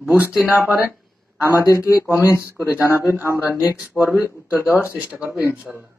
বুঝতে না পারেন আমাদেরকে কমেন্টস করে জানাবেন। আমরা নেক্সট পর্বে উত্তর দেওয়ার চেষ্টা করব ইনশাল্লাহ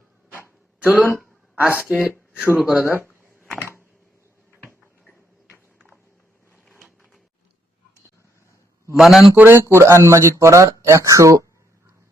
চলুন, আজকে শুরু করা যাক। বানান করে কোরআন মাজিদ পড়ার একশো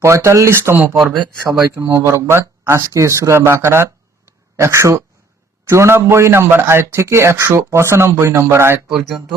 পঁয়তাল্লিশতম পর্বে সবাইকে মোবারকবাদ। আজকে সুরা বাকারার একশো চুরানব্বই নম্বর আয়াত থেকে একশো পঁচানব্বই নম্বর আয়াত পর্যন্ত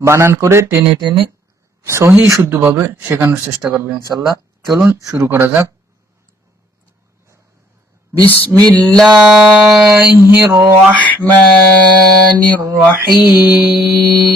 বানান করে টেনে টেনে সহি শুদ্ধভাবে শেখানোর চেষ্টা করবো ইনশাল্লাহ চলুন শুরু করা যাক বিসমিল্লাহির রহমানির রহিম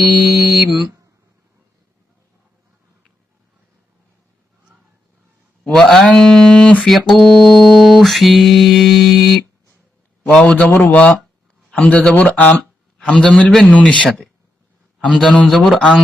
وأنفقوا في ওয়াও জবর ওয়া হামজা জবর আম হামজা মিলবে নুনের সাথে হামজা নুন জবর আং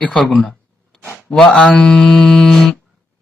ইখর গুন্না। ওয়া আং,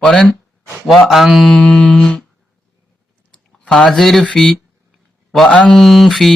পড়েন, ওয়া আং ফাজের ফি, ওয়া আং ফি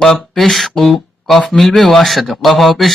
কফ পেশ কু কফ মিলবে ওয়ার সাথে কফ হাও পেশ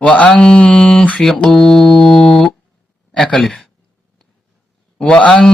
ওয়া আং ফি কু একালিফ ওয়া আং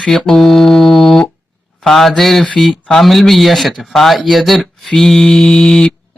ফি কু ফাজের ফি, ফা মিলবে ইয়ার সাথে ফা ইয়াদের ফি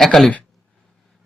একালিফ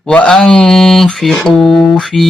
وأنفقوا في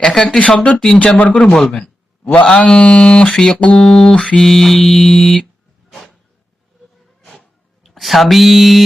এক একটি শব্দ তিন চারবার করে বলবেন وأنفقوا في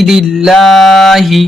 সাবিলিল্লাহি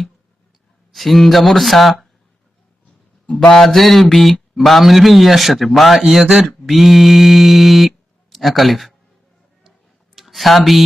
সিন জাবর সা বাজের বি বা মিলবে ইয়ার সাথে বা ইয়াদের বি একালিফ সাবি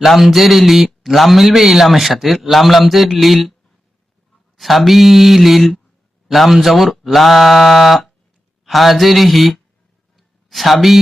লামজের লি লাম মিলবে ইলামের সাথে লাম লামজের লিল সাবি লিল লাম জবর লা হাজের হি সাবি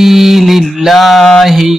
লিল্লাহি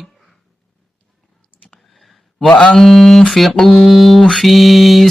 وأنفقوا في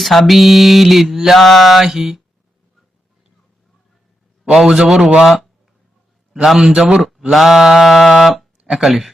سبيل الله واو জবর ওয়া লাম জবর লা একালিফ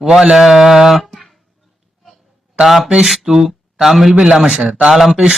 ওয়ালা তা পেশ তু মিলবে লামের সাথে। তা লাম পেশ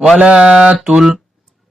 ওয়ালা তুল,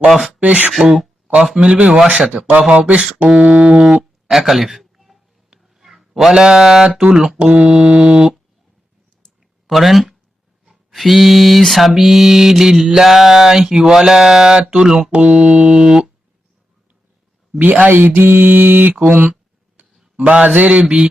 কফ পেশ কু কফ মিলবে ওয়ার সাথে। কফ হাও পেশ কু একালিফ ওয়ালা তুল কু, পড়েন, ফি সাবিলিল্লাহি ওয়ালা তুলকু বিআইদিকুম বাজের বি,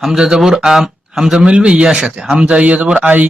হামজা জবর আম হামজা মিলবে ইয়ার সাথে। হামজা, ইয়া জবর, আই,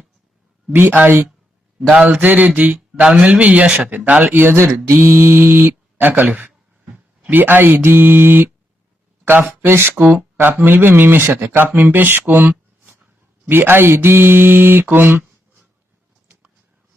বি, আই, দাল, জেরে দি দাল মিলবে ইয়ার সাথে। দাল ইয়াজের দি একালিফ বি, আই, ডি, কাফ, পেশ, কু। কাপ মিলবে মিমের সাথে। কাপ মিম, পেশ কুম বি, আই, ডি কুম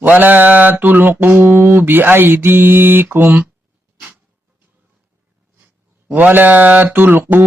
ওয়ালা তুলকু বি, আই, ডি কুম ওয়ালা তুলকু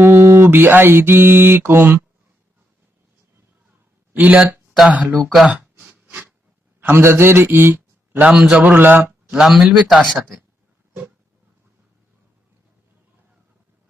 বি, আই, ডি কুম ইলাত তাহলুকা। হামজা ই লাম লাম মিলবে তার সাথে।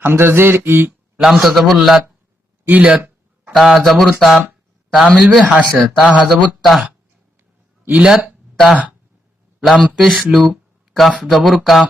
হামজা জের ই লাম ইলাত তা জবর তা তা মিলবে হাস, তা তাহ ইলাত তাহ লাম পেশলু, কাফ জবর কাফ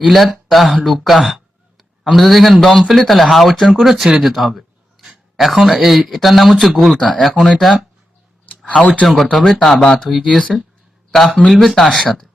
ইলাত তাহলুকাহ আমরা যদি এখানে দম ফেলি তাহলে হা উচ্চারণ করে ছেড়ে যেতে হবে। এখন এই, এটার নাম হচ্ছে গোলতা। এখন এটা হা উচ্চারণ করতে হবে, তা বাত হয়ে গিয়েছে। কাফ মিলবে তার সাথে।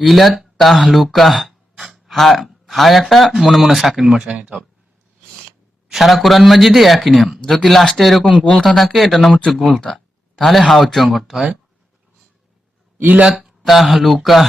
ইলা তাহলুকা, হা হা একটা মনে মনে সাকিন বসায় নিতে হবে। সারা কোরআন মাজিদে একই নিয়ম। যদি লাস্টে এরকম গোলতা থাকে, এটার নাম হচ্ছে গোলতা। তাহলে হা উচ্চারণ করতে হয়। ইলা তাহলুকা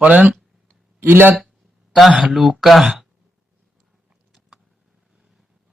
বলেন ইলা তাহলুকা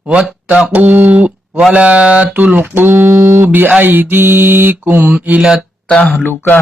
واتقوا ولا تلقوا بأيديكم إلى التهلكة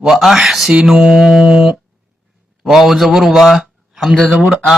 وأحسنوا ওয়াও জবর ওয়া হামজা জবর আ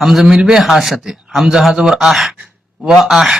হামজা মিলবে হার সাথে হামজা হা জবর আহ ওয়া আহ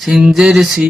সিনজের সি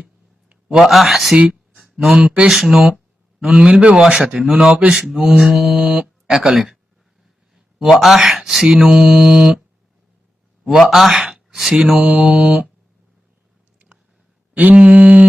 ওয়া আহ সি নুন পেশ নু নুন মিলবে ওয়ার সাথে নুন অপেশ নু একালের ওয়া আহ সিনু আহ সিনু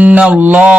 ইন্নাল্লাহা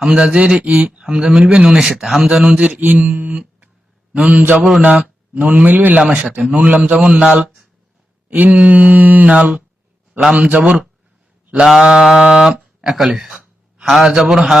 হামজা জের ই হামজা মিলবে নুনের সাথে হামজা নুন ইন নুন জবর না নুন মিলবে লামের সাথে নুন লাম নাল লাম জবর লাম একালিফ হা জবর হা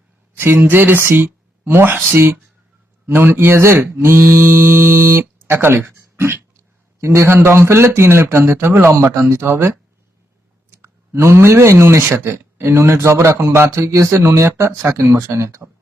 মুহসিনিন মিম পেশ মু মিম মিলবে হার সাথে মিম হা পেশ মুহ সি নুন ইয়াজের নি একালিফ। কিন্তু এখানে দম ফেললে তিন আলিফ টান দিতে হবে, লম্বা টান দিতে হবে। নুন মিলবে এই নুনের সাথে। এই নুনের জবর এখন বাদ হয়ে গিয়েছে, নুনে একটা সাকিন বসায় নিতে হবে।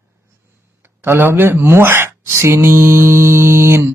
তাহলে হবে মুহ সিনিন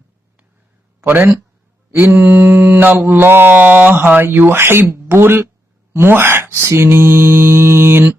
পড়েন, ইন্নাল্লাহা ইউহিব্বুল মুহসিনিন।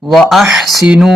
wa ahsinu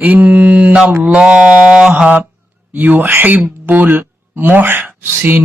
inna allah yuhibbul muhsinin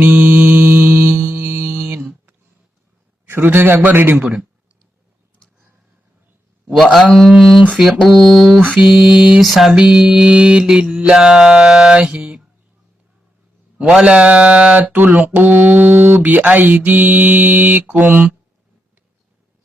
shuru theke ekbar reading porin wa anfiqu fi sabilillah wa la tulqu bi aydikum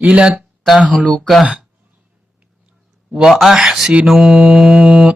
ila tahlukah وأحسنوا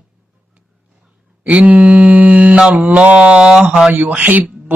إن الله يحب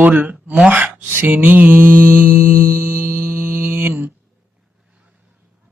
المحسنين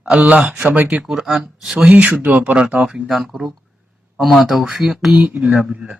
আল্লাহ সবাইকে কোরআন সহি শুদ্ধ পড়ার তৌফিক দান করুক অমা তৌফিকি ইল্লা বিল্লাহ